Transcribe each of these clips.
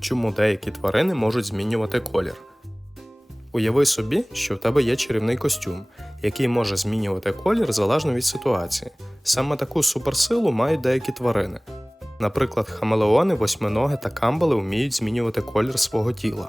Чому деякі тварини можуть змінювати колір? Уяви собі, що в тебе є чарівний костюм, який може змінювати колір залежно від ситуації. Саме таку суперсилу мають деякі тварини. Наприклад, хамелеони, восьминоги та камбали вміють змінювати колір свого тіла.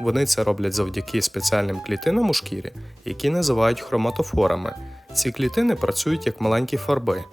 Вони це роблять завдяки спеціальним клітинам у шкірі, які називають хроматофорами. Ці клітини працюють як маленькі фарби.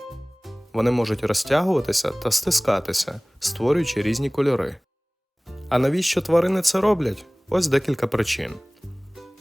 Вони можуть розтягуватися та стискатися, створюючи різні кольори. А навіщо тварини це роблять? Ось декілька причин.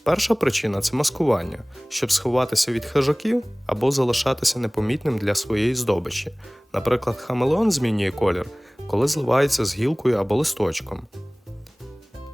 Перша причина це маскування, щоб сховатися від хижаків або залишатися непомітним для своєї здобичі. Наприклад, хамелеон змінює колір, коли зливається з гілкою або листочком.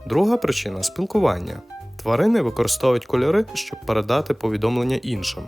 Друга причина спілкування. Тварини використовують кольори, щоб передати повідомлення іншим.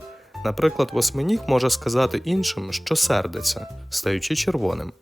Наприклад, восьминіг може сказати іншим, що сердиться, стаючи червоним.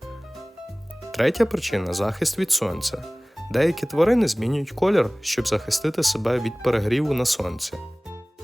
Третя причина захист від сонця. Деякі тварини змінюють колір, щоб захистити себе від перегріву на сонці.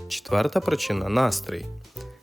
Четверта причина настрій.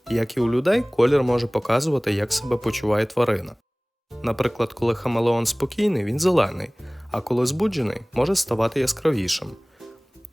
Як і у людей, колір може показувати, як себе почуває тварина. Наприклад, коли хамелеон спокійний, він зелений, а коли збуджений, може ставати яскравішим.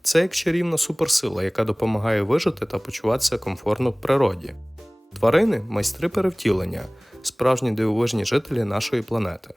Це як чарівна суперсила, яка допомагає вижити та почуватися комфортно в природі. Тварини майстри перевтілення, справжні дивовижні жителі нашої планети.